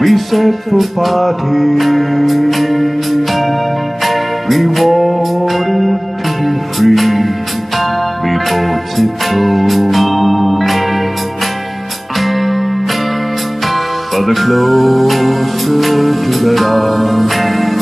We set for party. We wanted to be free. We both said so. But the closer to that hour,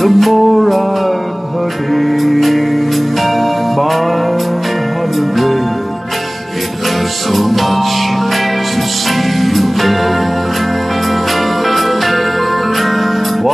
the more I'm hurting. My heart will break. It hurts so much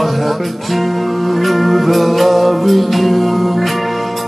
What happened to the love we knew?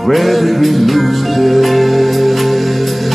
Where did we lose it?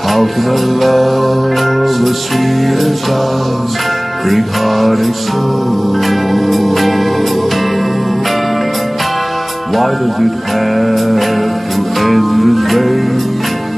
How can a love as sweet as ours bring heartache so? Why does it have to end this way?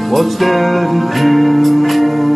What's there to do?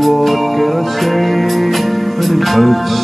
What can I say when it hurts?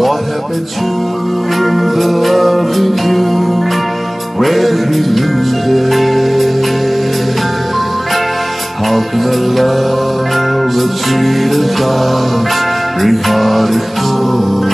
What happened to the love in you? Where did we lose it? How can a love achieve the gods bring heart and?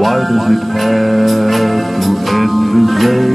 Why does it have to end this way?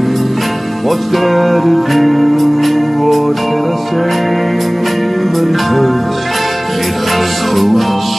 What's there to do? What can I say? But it hurts, it hurts so much.